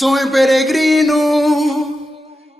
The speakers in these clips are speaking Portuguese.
Sonho peregrino,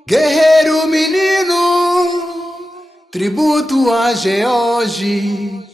guerreiro menino, tributo a George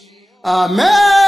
Américo.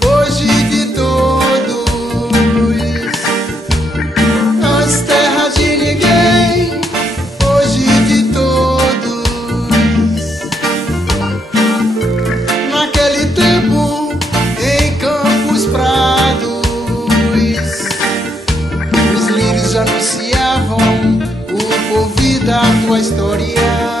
Porvir da tua história.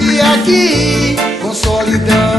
E aqui consolidamos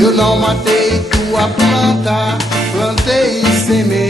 Eu não matei tua planta, plantei sementes. Oh,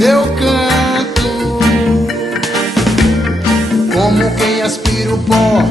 meu canto Como quem aspira o pó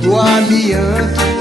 do amianto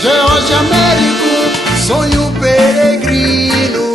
George Américo, sonho peregrino.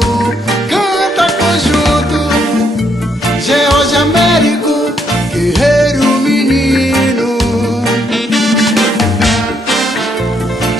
Canta conjunto. George Américo, guerreiro menino.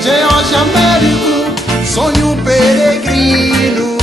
George Américo, sonho peregrino.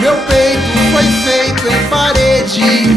Meu peito foi feito em parede,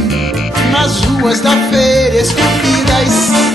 nas ruas da feira esculpidas.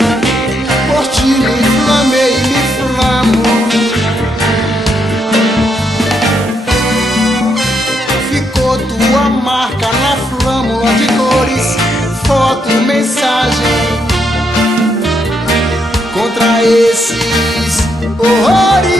Esses horrores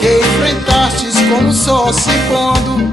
que enfrentastes como só se pondo,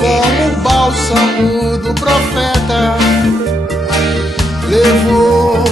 como o bálsamo do profeta levou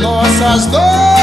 nossas dores.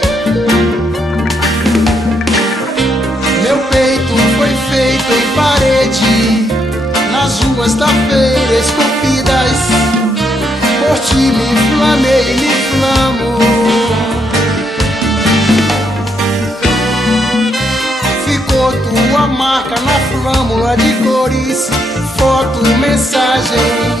coragem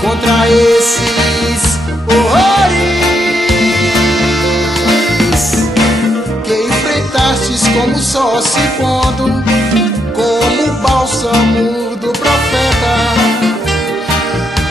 contra esses horrores que enfrentastes como só se pondo, como o bálsamo do profeta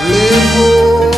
levou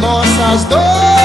nossas dores.